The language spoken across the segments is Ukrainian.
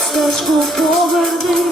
Стежку поверни,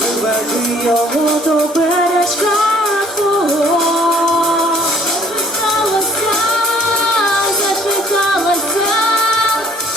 поверни його до бережка твого. Зачекалася, зачекалася,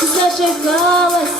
зачекалася.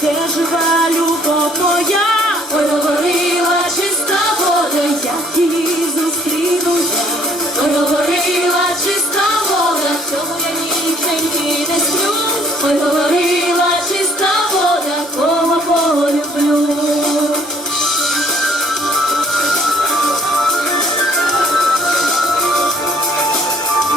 де жива любов моя, ой говори.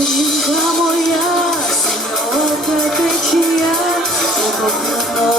Жінка моя, синьота течія,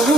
у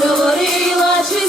говорила чи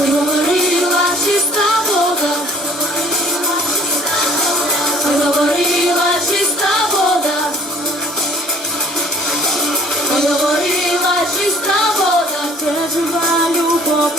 Говорила чиста вода, говорила чиста вода, говорила чиста вода, це жива любов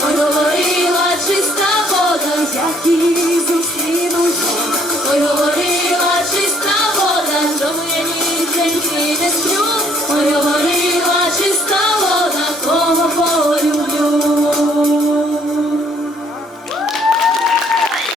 говорила чиста вода, як і зустрінуть.